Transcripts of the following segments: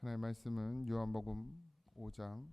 하나님의 말씀은 요한복음 5장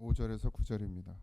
5절에서 9절입니다.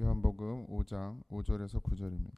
요한복음 5장 5절에서 9절입니다.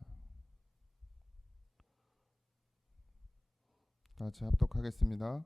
같이 합독하겠습니다.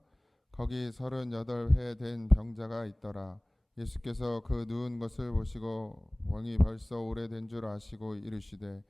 거기 38회 된 병자가 있더라. 예수께서 그 누운 것을 보시고 병이 벌써 오래된 줄 아시고 이르시되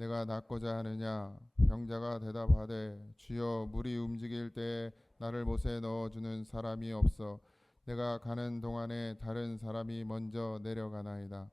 내가 낫고자 하느냐? 병자가 대답하되 주여 물이 움직일 때에 나를 못에 넣어주는 사람이 없어. 내가 가는 동안에 다른 사람이 먼저 내려가나이다.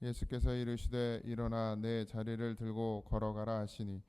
예수께서 이르시되 일어나 내 자리를 들고 걸어가라 하시니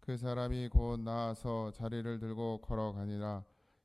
그 사람이 곧 나아서 자리를 들고 걸어가니라.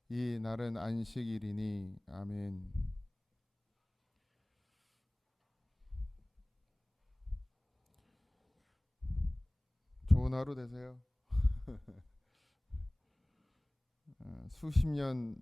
이 날은 안식일이니. 아멘 좋은 하루 되세요. 어, 수십 년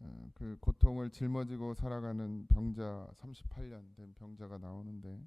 어, 그 고통을 짊어지고 살아가는 병자 38년 된 병자가 나오는데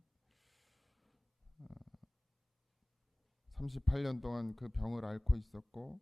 38년 동안 그 병을 앓고 있었고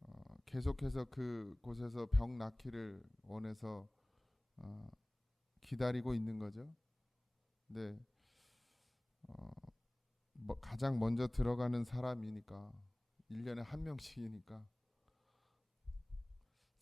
어, 계속해서 그 곳에서 병 낫기를 원해서 어, 기다리고 있는 거죠. 근데 어, 뭐 가장 먼저 들어가는 사람이니까 1년에 한 명씩이니까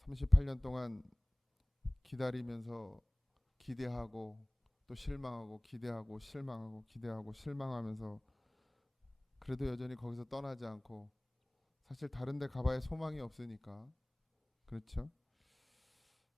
38년 동안 기다리면서 기대하고 또 실망하고 기대하고 실망하고 기대하고 실망하면서 그래도 여전히 거기서 떠나지 않고 사실 다른 데 가봐야 소망이 없으니까 그렇죠?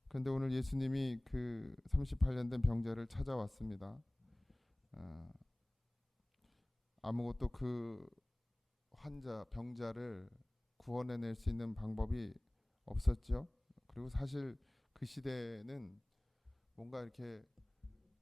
그런데 오늘 예수님이 그 38년 된 병자를 찾아왔습니다. 아, 아무것도 그 환자 병자를 구원해낼 수 있는 방법이 없었죠. 그리고 사실 그 시대에는 뭔가 이렇게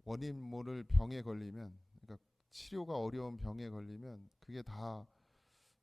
원인 모를 병에 걸리면, 그러니까 치료가 어려운 병에 걸리면 그게 다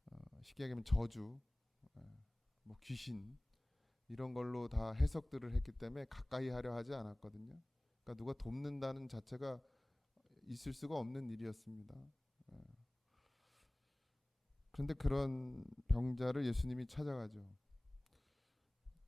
어, 쉽게 얘기하면 저주, 에, 뭐 귀신 이런 걸로 다 해석들을 했기 때문에 가까이 하려 하지 않았거든요. 그러니까 누가 돕는다는 자체가 있을 수가 없는 일이었습니다. 에. 그런데 그런 병자를 예수님이 찾아가죠.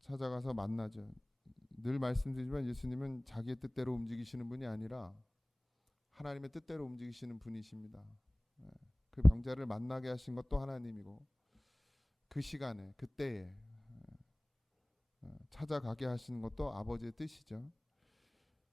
찾아가서 만나죠. 늘 말씀드리지만 예수님은 자기의 뜻대로 움직이시는 분이 아니라 하나님의 뜻대로 움직이시는 분이십니다. 예. 그 병자를 만나게 하신 것도 하나님이고 그 시간에 그때에 예, 어, 찾아가게 하시는 것도 아버지의 뜻이죠.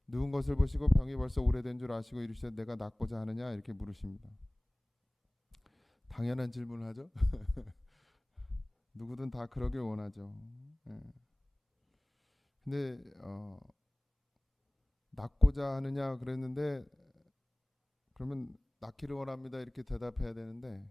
누운 것을 보시고 병이 벌써 오래된 줄 아시고 이르시되 내가 낫고자 하느냐 이렇게 물으십니다. 당연한 질문을 하죠. 누구든 다 그러길 원하죠. 예. 근데 어, 낫고자 하느냐 그랬는데 그러면 낫기를 원합니다 이렇게 대답해야 되는데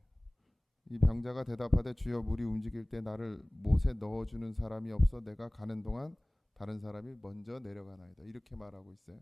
이 병자가 대답하되 주여 물이 움직일 때 나를 못에 넣어주는 사람이 없어 내가 가는 동안 다른 사람이 먼저 내려가나이다 이렇게 말하고 있어요.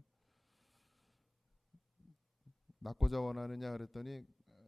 낫고자 원하느냐 그랬더니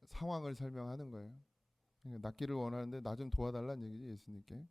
상황을 설명하는 거예요. 그러니까 낫기를 원하는데 나 좀 도와달라는 얘기지 예수님께.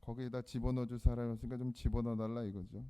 거기에다 집어넣어 줄 사람이 없으니까 좀 집어넣어 달라 이거죠.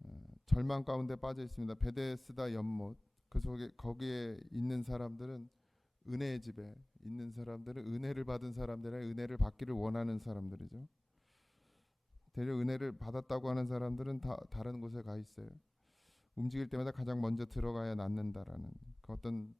어, 절망 가운데 빠져 있습니다. 베데스다 연못 그 속에 거기에 있는 사람들은 은혜의 집에 있는 사람들은 은혜를 받은 사람들의 은혜를 받기를 원하는 사람들이죠. 대려 은혜를 받았다고 하는 사람들은 다 다른 곳에 가 있어요. 움직일 때마다 가장 먼저 들어가야 낫는다라는 그 어떤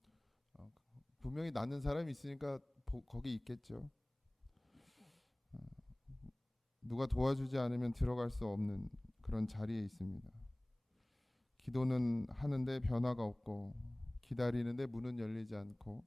어, 분명히 낫는 사람이 있으니까 보, 거기 있겠죠. 어, 누가 도와주지 않으면 들어갈 수 없는 그런 자리에 있습니다. 기도는 하는데 변화가 없고 기다리는데 문은 열리지 않고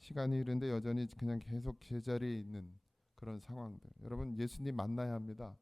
시간이 흐르는데 여전히 그냥 계속 제자리에 있는 그런 상황들. 여러분 예수님 만나야 합니다.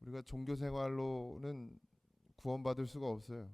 우리가 종교 생활로는 구원받을 수가 없어요.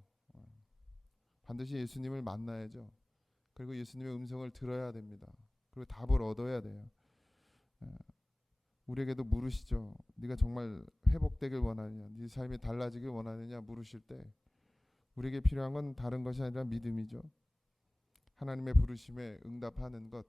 반드시 예수님을 만나야죠. 그리고 예수님의 음성을 들어야 됩니다. 그리고 답을 얻어야 돼요. 우리에게도 물으시죠. 네가 정말 회복되길 원하느냐, 네 삶이 달라지길 원하느냐 물으실 때 우리에게 필요한 건 다른 것이 아니라 믿음이죠. 하나님의 부르심에 응답하는 것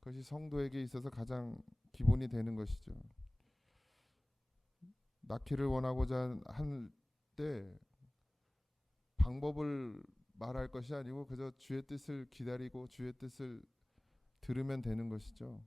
그것이 성도에게 있어서 가장 기본이 되는 것이죠. 낳기를 원하고자 할 때 방법을 말할 것이 아니고 그저 주의 뜻을 기다리고 주의 뜻을 들으면 되는 것이죠.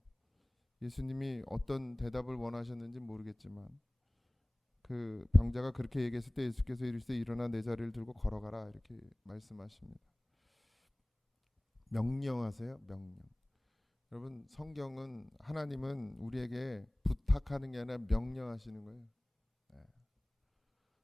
예수님이 어떤 대답을 원하셨는지 모르겠지만 그 병자가 그렇게 얘기했을 때 예수께서 이르시되 일어나 내 자리를 들고 걸어가라 이렇게 말씀하십니다. 명령하세요. 명령. 여러분 성경은 하나님은 우리에게 부탁하는 게 아니라 명령하시는 거예요.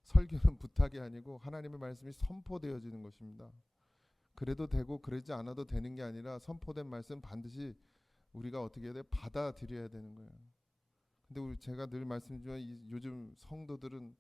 예. 설교는 부탁이 아니고 하나님의 말씀이 선포되어지는 것입니다. 그래도 되고 그러지 않아도 되는 게 아니라 선포된 말씀 반드시 우리가 어떻게 해야 돼? 받아들여야 되는 거예요. 근데 우리 제가 늘 말씀드리지만 이 요즘 성도들은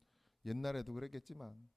옛날에도 그랬겠지만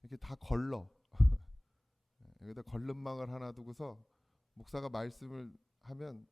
이렇게 다 걸러 여기다 걸름망을 하나 두고서 목사가 말씀을 하면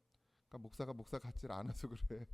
그러니까 목사가 목사 같질 않아서 그래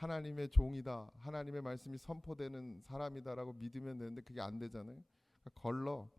하나님의 종이다 하나님의 말씀이 선포되는 사람이다라고 믿으면 되는데 그게 안 되잖아요 그러니까 걸러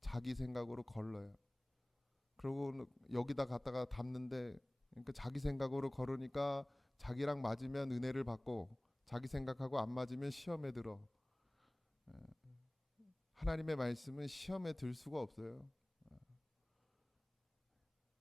자기 생각으로 걸러요 그리고 여기다 갖다가 담는데 그러니까 자기 생각으로 걸으니까 자기랑 맞으면 은혜를 받고 자기 생각하고 안 맞으면 시험에 들어. 예. 하나님의 말씀은 시험에 들 수가 없어요. 예.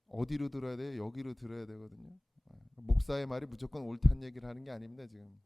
어디로 들어야 돼요? 여기로 들어야 되거든요. 예. 목사의 말이 무조건 옳다는 얘기를 하는 게 아닙니다. 지금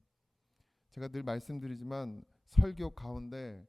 제가 늘 말씀드리지만 설교 가운데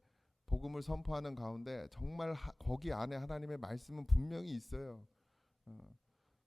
복음을 선포하는 가운데 정말 하, 거기 안에 하나님의 말씀은 분명히 있어요. 어.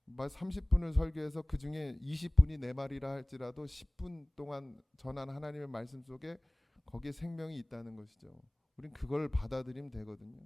30분을 설교해서 그 중에 20분이 내 말이라 할지라도 10분 동안 전한 하나님의 말씀 속에 거기에 생명이 있다는 것이죠. 우린 그걸 받아들이면 되거든요.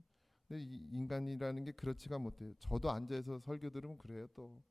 근데 이 인간이라는 게 그렇지가 못해요. 저도 앉아서 설교 들으면 그래요. 또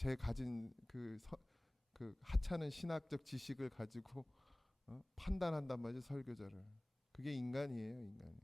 제 가진 그, 서, 그 하찮은 신학적 지식을 가지고 어? 판단한단 말이죠 설교자를. 그게 인간이에요, 인간이.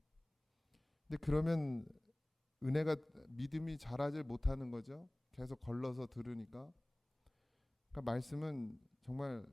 근데 그러면 은혜가 믿음이 자라질 못하는 거죠. 계속 걸러서 들으니까. 그러니까 말씀은 정말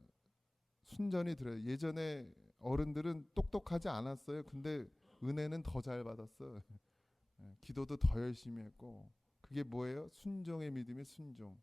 순전히 들어요. 예전에 어른들은 똑똑하지 않았어요. 근데 은혜는 더 잘 받았어. 예, 기도도 더 열심히 했고 그게 뭐예요? 순종의 믿음의 순종.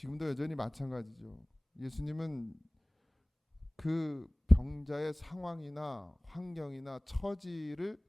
예, 지금도 여전히 마찬가지죠. 예수님은 그 병자의 상황이나 환경이나 처지를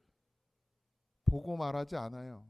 보고 말하지 않아요.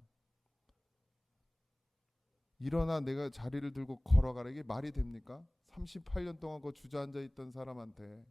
일어나 내가 자리를 들고 걸어가라 이게 말이 됩니까? 38년 동안 그 주저앉아 있던 사람한테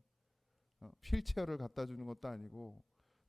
어, 휠체어를 갖다 주는 것도 아니고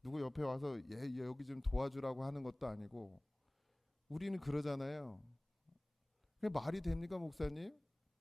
누구 옆에 와서 얘, 여기 좀 도와주라고 하는 것도 아니고 우리는 그러잖아요. 그게 말이 됩니까 목사님?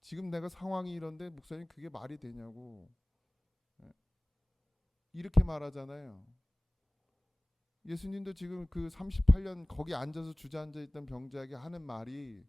지금 내가 상황이 이런데 목사님 그게 말이 되냐고 예. 이렇게 말하잖아요. 예수님도 지금 그 38년 거기 앉아서 주저앉아 있던 병자에게 하는 말이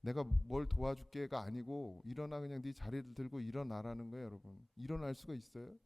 내가 뭘 도와줄게가 아니고 일어나 그냥 네 자리를 들고 일어나라는 거예요, 여러분. 일어날 수가 있어요?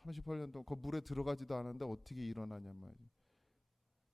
38년 동안 그 물에 들어가지도 않았는데 어떻게 일어나냔 말이에요.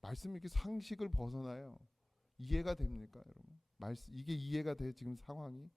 말씀이 이렇게 상식을 벗어나요. 이해가 됩니까, 여러분? 말씀 이게 이해가 돼 지금 상황이?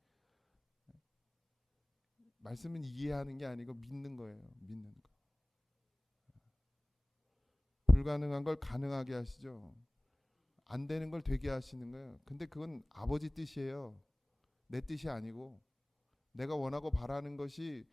말씀은 이해하는 게 아니고 믿는 거예요. 믿는 거. 불가능한 걸 가능하게 하시죠. 안 되는 걸 되게 하시는 거예요. 근데 그건 아버지 뜻이에요. 내 뜻이 아니고 내가 원하고 바라는 것이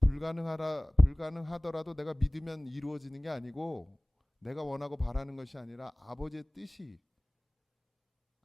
불가능하라 불가능하더라도 내가 믿으면 이루어지는 게 아니고 내가 원하고 바라는 것이 아니라 아버지의 뜻이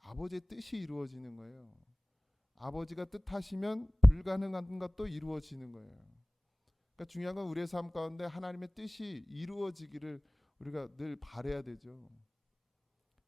아버지의 뜻이 이루어지는 거예요. 아버지가 뜻하시면 불가능한 것도 이루어지는 거예요. 그러니까 중요한 건 우리의 삶 가운데 하나님의 뜻이 이루어지기를 우리가 늘 바래야 되죠.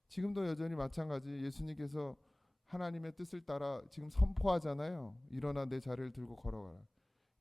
지금도 여전히 마찬가지 예수님께서 하나님의 뜻을 따라 지금 선포하잖아요. 일어나 내 자리를 들고 걸어가라.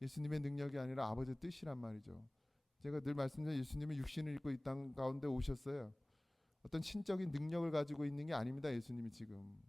예수님의 능력이 아니라 아버지의 뜻이란 말이죠. 제가 늘 말씀드린 예수님은 육신을 입고 이 땅 가운데 오셨어요. 어떤 신적인 능력을 가지고 있는 게 아닙니다. 예수님이 지금.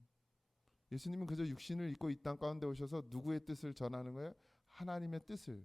예수님은 그저 육신을 입고 이 땅 가운데 오셔서 누구의 뜻을 전하는 거예요? 하나님의 뜻을.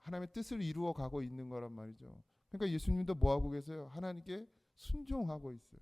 하나님의 뜻을 이루어 가고 있는 거란 말이죠. 그러니까 예수님도 뭐 하고 계세요? 하나님께 순종하고 있어요.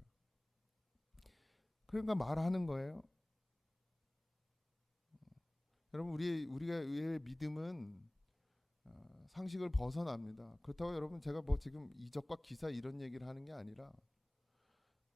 그러니까 말하는 거예요. 여러분 우리 우리가 의 믿음은 어, 상식을 벗어납니다. 그렇다고 여러분 제가 뭐 지금 이적과 기사 이런 얘기를 하는 게 아니라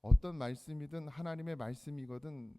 어떤 말씀이든 하나님의 말씀이거든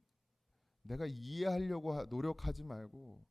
내가 이해하려고 노력하지 말고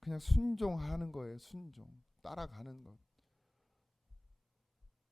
그냥 순종하는 거예요. 순종 따라가는 것.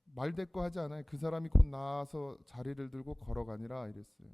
말대꾸 하지 않아요. 그 사람이 곧 나와서 자리를 들고 걸어가니라 이랬어요.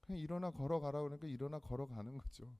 그냥 일어나 걸어가라 그러니까 일어나 걸어가는 거죠.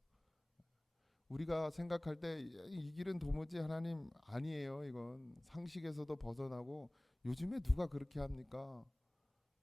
우리가 생각할 때 이 길은 도무지 하나님 아니에요. 이건 상식에서도 벗어나고 요즘에 누가 그렇게 합니까?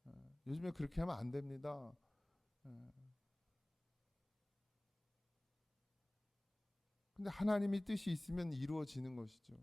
예, 요즘에 그렇게 하면 안 됩니다. 예. 근데 하나님이 뜻이 있으면 이루어지는 것이죠.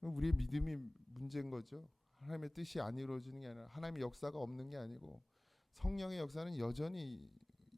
우리의 믿음이 문제인 거죠. 하나님의 뜻이 안 이루어지는 게 아니라 하나님의 역사가 없는 게 아니고 성령의 역사는 여전히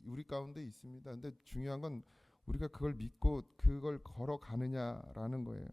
우리 가운데 있습니다. 근데 중요한 건 우리가 그걸 믿고 그걸 걸어가느냐라는 거예요.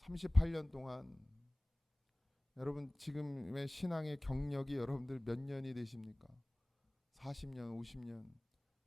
(38년) 동안 여러분 지금의 신앙의 경력이 여러분들 몇 년이 되십니까? 40년, 50년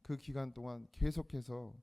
그 기간 동안 계속해서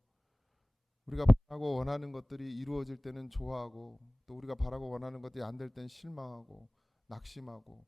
우리가 바라고 원하는 것들이 이루어질 때는 좋아하고 또 우리가 바라고 원하는 것들이 안 될 때는 실망하고 낙심하고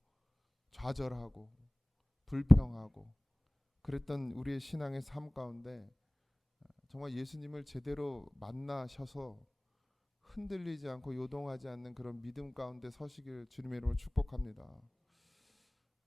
좌절하고 불평하고 그랬던 우리의 신앙의 삶 가운데 정말 예수님을 제대로 만나셔서 흔들리지 않고 요동하지 않는 그런 믿음 가운데 서시길 주님의 이름으로 축복합니다.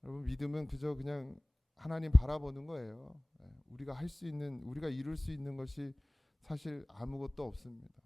여러분 믿음은 그저 그냥 하나님 바라보는 거예요. 예, 우리가 할 수 있는 우리가 이룰 수 있는 것이 사실 아무것도 없습니다.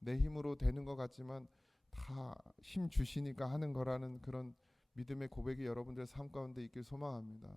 내 힘으로 되는 것 같지만 다 힘 주시니까 하는 거라는 그런 믿음의 고백이 여러분들의 삶 가운데 있길 소망합니다.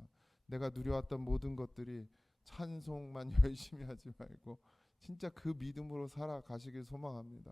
내가 누려왔던 모든 것들이 찬송만 열심히 하지 말고 진짜 그 믿음으로 살아가시길 소망합니다.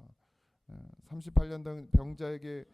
38년 된 병자에게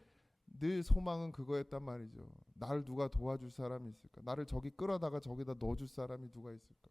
늘 소망은 그거였단 말이죠. 나를 누가 도와줄 사람이 있을까? 나를 저기 끌어다가 저기다 넣어줄 사람이 누가 있을까?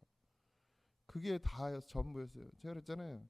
그게 다 전부였어요. 제가 그랬잖아요.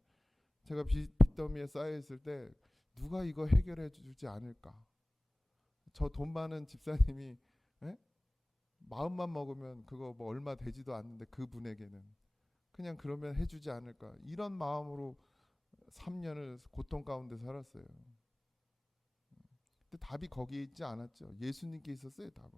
제가 빚, 빚더미에 쌓여 있을 때 누가 이거 해결해 주지 않을까? 저 돈 많은 집사님이 에? 마음만 먹으면 그거 뭐 얼마 되지도 않는데 그분에게는 그냥 그러면 해주지 않을까? 이런 마음으로 3년을 고통 가운데 살았어요. 근데 답이 거기에 있지 않았죠. 예수님께 있었어요, 답은.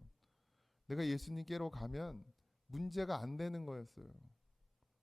내가 예수님께로 가면 문제가 안 되는 거였어요.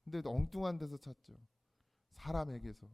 근데 엉뚱한 데서 찾죠. 사람에게서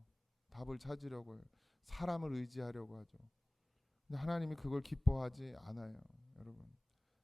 답을 찾으려고 해요. 사람을 의지하려고 하죠. 근데 하나님이 그걸 기뻐하지 않아요, 여러분.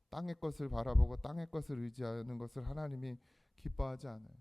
땅의 것을 바라보고 땅의 것을 의지하는 것을 하나님이 기뻐하지 않아요.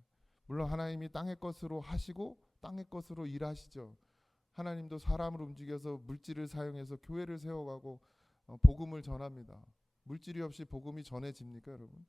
물론 하나님이 땅의 것으로 하시고 땅의 것으로 일하시죠. 하나님도 사람을 움직여서 물질을 사용해서 교회를 세워가고 어, 복음을 전합니다. 물질이 없이 복음이 전해집니까, 여러분?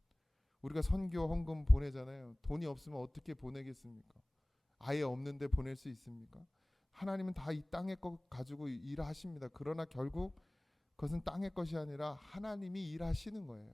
우리가 선교 헌금 보내잖아요. 돈이 없으면 어떻게 보내겠습니까? 아예 없는데 보낼 수 있습니까? 하나님은 다 이 땅의 것 가지고 일하십니다. 그러나 결국 그것은 땅의 것이 아니라 하나님이 일하시는 거예요.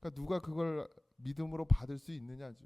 그러니까 누가 그걸 믿음으로 받을 수 있느냐죠.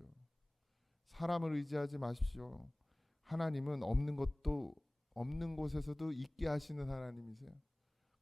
사람을 의지하지 마십시오. 하나님은 없는 것도 없는 곳에서도 있게 하시는 하나님이세요.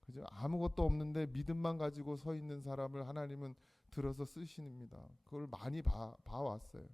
그죠? 아무것도 없는데 믿음만 가지고 서 있는 사람을 하나님은 들어서 쓰십니다. 그걸 많이 봐, 봐왔어요.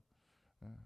예.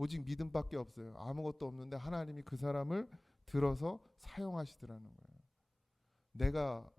오직 믿음밖에 없어요. 아무것도 없는데 하나님이 그 사람을 들어서 사용하시더라는 거예요. 내가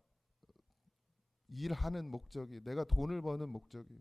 일하는 목적이, 내가 돈을 버는 목적이,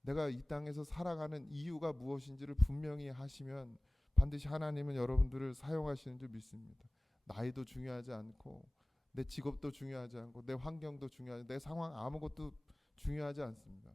내가 이 땅에서 살아가는 이유가 무엇인지를 분명히 하시면 반드시 하나님은 여러분들을 사용하시는 줄 믿습니다. 나이도 중요하지 않고 내 직업도 중요하지 않고 내 환경도 중요하지 내 상황 아무것도 중요하지 않습니다.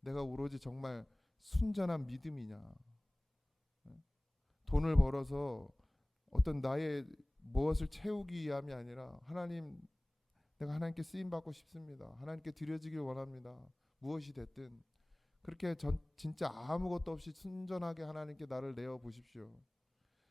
내가 오로지 정말 순전한 믿음이냐 돈을 벌어서 어떤 나의 무엇을 채우기 위함이 아니라 하나님 내가 하나님께 쓰임 받고 싶습니다. 하나님께 드려지길 원합니다. 무엇이 됐든 그렇게 전, 진짜 아무것도 없이 순전하게 하나님께 나를 내어 보십시오.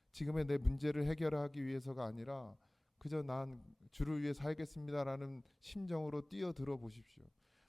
지금의 내 문제를 해결하기 위해서가 아니라 그저 난 주를 위해 살겠습니다라는 심정으로 뛰어들어 보십시오.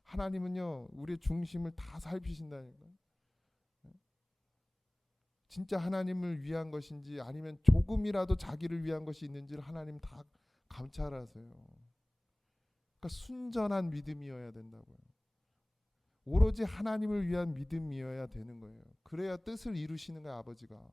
하나님은요 우리의 중심을 다 살피신다니까. 진짜 하나님을 위한 것인지 아니면 조금이라도 자기를 위한 것이 있는지를 하나님 다 감찰하세요. 그러니까 순전한 믿음이어야 된다고요. 오로지 하나님을 위한 믿음이어야 되는 거예요. 그래야 뜻을 이루시는 거예요, 아버지가.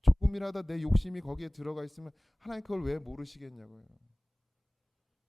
조금이라도 내 욕심이 거기에 들어가 있으면 하나님 그걸 왜 모르시겠냐고요.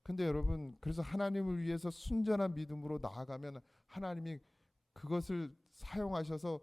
근데 여러분 그래서 하나님을 위해서 순전한 믿음으로 나아가면 하나님이 그것을 사용하셔서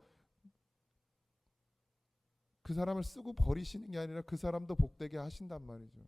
그 사람을 쓰고 버리시는 게 아니라 그 사람도 복되게 하신단 말이죠.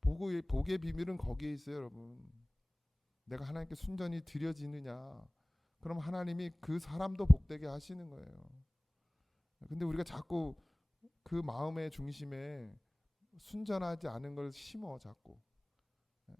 복의, 복의 비밀은 거기에 있어요, 여러분. 내가 하나님께 순전히 드려지느냐, 그럼 하나님이 그 사람도 복되게 하시는 거예요. 근데 우리가 자꾸 그 마음의 중심에 순전하지 않은 걸 심어 자꾸. 예?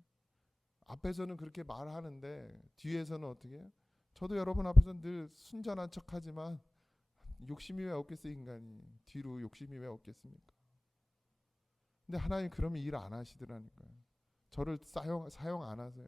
앞에서는 그렇게 말하는데 뒤에서는 어떻게 해요? 저도 여러분 앞에서 늘 순전한 척하지만 욕심이 왜 없겠어요 인간이 뒤로 욕심이 왜 없겠습니까? 근데 하나님 그러면 일 안 하시더라니까요. 저를 사용 사용 안 하세요.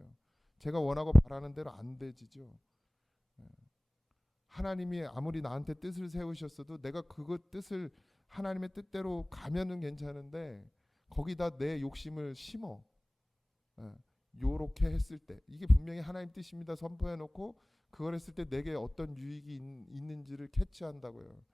제가 원하고 바라는 대로 안 되지죠. 예. 하나님이 아무리 나한테 뜻을 세우셨어도 내가 그거 뜻을 하나님의 뜻대로 가면은 괜찮은데 거기다 내 욕심을 심어. 예. 요렇게 했을 때 이게 분명히 하나님 뜻입니다 선포해 놓고 그걸 했을 때 내게 어떤 유익이 있, 는지를 캐치한다고요.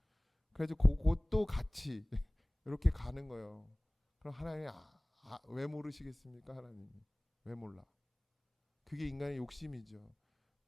그래서 그것도 같이 이렇게 가는 거예요. 그럼 하나님 아, 아, 왜 모르시겠습니까 하나님이 왜 몰라? 그게 인간의 욕심이죠.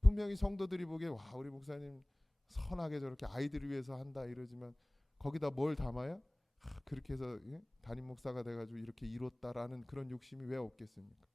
분명히 성도들이 보기에 와 우리 목사님 선하게 저렇게 아이들을 위해서 한다 이러지만 거기다 뭘 담아요? 아, 그렇게 해서 예? 담임 목사가 돼가지고 이렇게 이뤘다라는 그런 욕심이 왜 없겠습니까?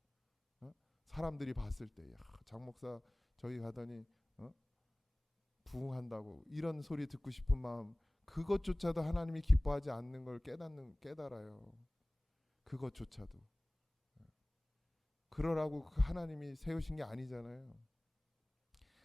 어? 사람들이 봤을 때, 야, 장 목사 저기 가더니 어? 부흥한다고 이런 소리 듣고 싶은 마음, 그것조차도 하나님이 기뻐하지 않는 걸 깨닫는 깨달아요. 그것조차도 그러라고 그 하나님이 세우신 게 아니잖아요.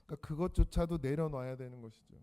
그러니까 그것조차도 내려놔야 되는 것이죠.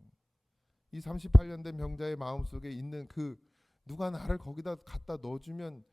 이 38년 된 병자의 마음속에 있는 그 누가 나를 거기다 갖다 넣어주면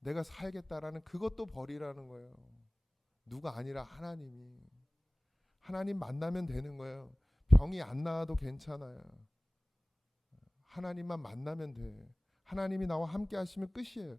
내가 살겠다라는 그것도 버리라는 거예요. 누가 아니라 하나님이 하나님 만나면 되는 거예요. 병이 안 나아도 괜찮아요. 하나님만 만나면 돼. 하나님이 나와 함께 하시면 끝이에요.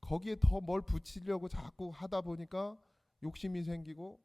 거기에 더 뭘 붙이려고 자꾸 하다 보니까 욕심이 생기고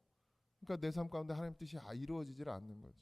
그러니까 내 삶 가운데 하나님 뜻이 아, 이루어지질 않는 거죠.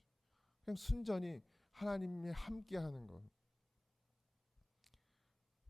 그냥 순전히 하나님이 함께 하는 거.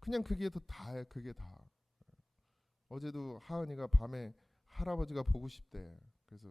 그냥 그게 더 다예요. 그게 다. 어제도 하은이가 밤에 할아버지가 보고 싶대. 그래서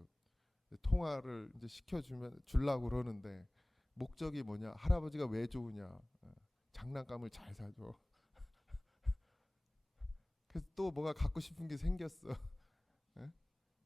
통화를 이제 시켜주면 줄라고 그러는데 목적이 뭐냐? 할아버지가 왜 좋으냐? 어, 장난감을 잘 사줘. 그래서 또 뭐가 갖고 싶은 게 생겼어. 예?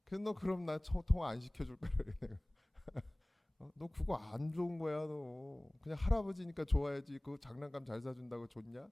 그래서 너 그럼 나 초- 통화 안 시켜줄 거야. 어? 너 그거 안 좋은 거야 너. 그냥 할아버지니까 좋아야지. 그 장난감 잘 사준다고 좋냐?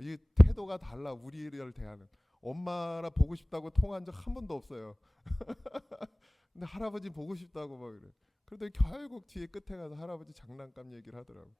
이 태도가 달라 우리를 대하는. 엄마라 보고 싶다고 통화한 적 한 번도 없어요. 근데 할아버지 보고 싶다고 막 그래. 그래도 결국 뒤에 끝에 가서 할아버지 장난감 얘기를 하더라고.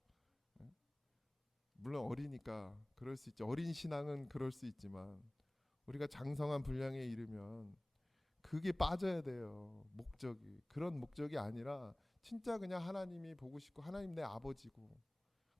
예? 물론 어리니까 그럴 수 있지. 어린 신앙은 그럴 수 있지만 우리가 장성한 분량에 이르면 그게 빠져야 돼요. 목적이 그런 목적이 아니라 진짜 그냥 하나님이 보고 싶고 하나님 내 아버지고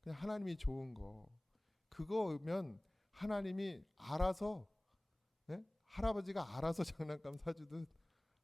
그냥 하나님이 좋은 거 그거면 하나님이 알아서 예? 할아버지가 알아서 장난감 사주듯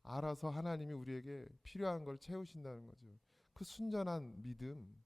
알아서 하나님이 우리에게 필요한 걸 채우신다는 거죠. 그 순전한 믿음.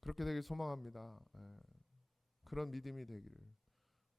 그렇게 되길 소망합니다. 예. 그런 믿음이 되기를.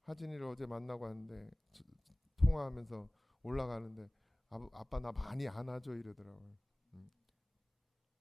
하진이를 어제 만나고 왔는데 저- 통화하면서 올라가는데 아, 아빠 나 많이 안아줘 이러더라고요. 음.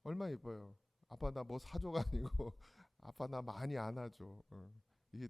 얼마 예뻐요. 아빠 나 뭐 사줘가 아니고 아빠 나 많이 안아줘. 어. 이게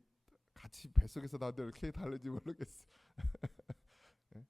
같이 뱃속에서 나도 이렇게 다른지 모르겠어. 예?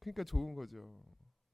그러니까 좋은 거죠.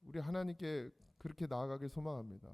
우리 하나님께 그렇게 나아가길 소망합니다.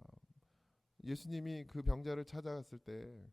예수님이 그 병자를 찾아갔을 때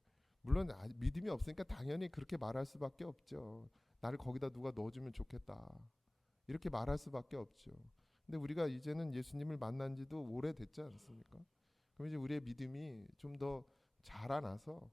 물론 아- 믿음이 없으니까 당연히 그렇게 말할 수밖에 없죠. 나를 거기다 누가 넣어주면 좋겠다. 이렇게 말할 수밖에 없죠. 근데 우리가 이제는 예수님을 만난 지도 오래됐지 않습니까? 그럼 이제 우리의 믿음이 좀 더 자라나서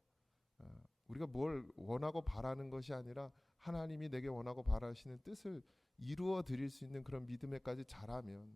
어, 우리가 뭘 원하고 바라는 것이 아니라 하나님이 내게 원하고 바라시는 뜻을 이루어 드릴 수 있는 그런 믿음에까지 자라면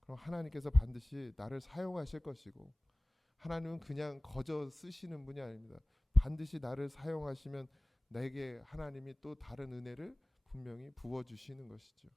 그럼 하나님께서 반드시 나를 사용하실 것이고 하나님은 그냥 거저 쓰시는 분이 아닙니다. 반드시 나를 사용하시면 내게 하나님이 또 다른 은혜를 분명히 부어 주시는 것이죠.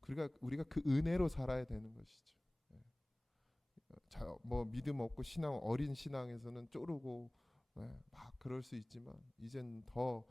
그러니까 우리가 그 은혜로 살아야 되는 것이죠. 예. 자, 뭐 믿음 없고 신앙 어린 신앙에서는 쪼르고 예, 막 그럴 수 있지만 이젠 더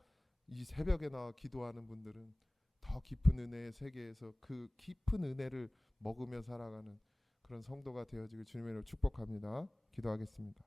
이 새벽에 나와 기도하는 분들은 더 깊은 은혜의 세계에서 그 깊은 은혜를 먹으며 살아가는 그런 성도가 되어지길 주님의 이름으로 축복합니다. 기도하겠습니다.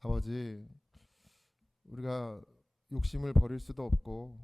아버지, 우리가 욕심을 버릴 수도 없고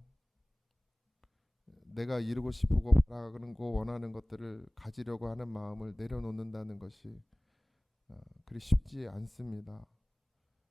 내가 이루고 싶고 바라는 거 원하는 것들을 가지려고 하는 마음을 내려놓는다는 것이 어, 그리 쉽지 않습니다.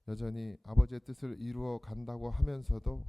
여전히 아버지의 뜻을 이루어 간다고 하면서도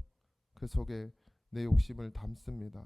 그 속에 내 욕심을 담습니다.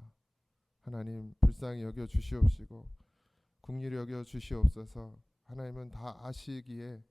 하나님 불쌍히 여겨 주시옵시고 국리를 여겨 주시옵소서. 하나님은 다 아시기에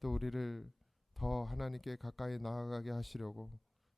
또 우리를 더 하나님께 가까이 나아가게 하시려고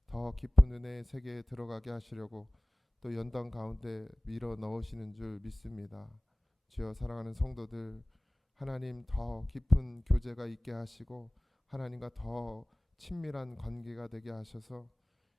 더 깊은 은혜의 세계에 들어가게 하시려고 또 연단 가운데 밀어 넣으시는 줄 믿습니다. 주여 사랑하는 성도들 하나님 더 깊은 교제가 있게 하시고 하나님과 더 친밀한 관계가 되게 하셔서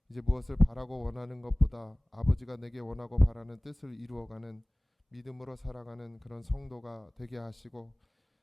이제 무엇을 바라고 원하는 것보다 아버지가 내게 원하고 바라는 뜻을 이루어가는 믿음으로 살아가는 그런 성도가 되게 하시고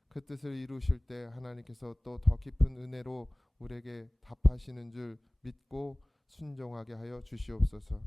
그 뜻을 이루실 때 하나님께서 또 더 깊은 은혜로 우리에게 답하시는 줄 믿고 순종하게 하여 주시옵소서.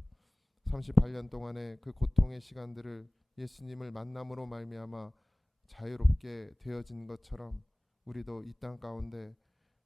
38년 동안의 그 고통의 시간들을 예수님을 만남으로 말미암아 자유롭게 되어진 것처럼 우리도 이 땅 가운데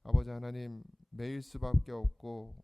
아버지 하나님 매일 수밖에 없고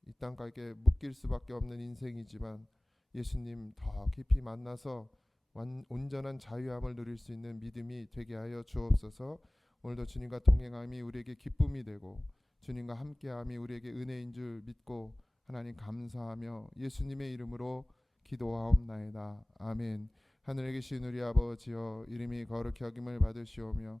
이 땅 가게 묶일 수밖에 없는 인생이지만 예수님 더 깊이 만나서 완, 온전한 자유함을 누릴 수 있는 믿음이 되게 하여 주옵소서. 오늘도 주님과 동행함이 우리에게 기쁨이 되고 주님과 함께함이 우리에게 은혜인 줄 믿고 하나님 감사하며 예수님의 이름으로 기도하옵나이다. 아멘. 하늘에 계신 우리 아버지여 이름이 거룩히 여김을 받으시오며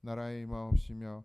나라의 임하옵시며